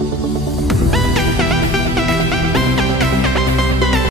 Música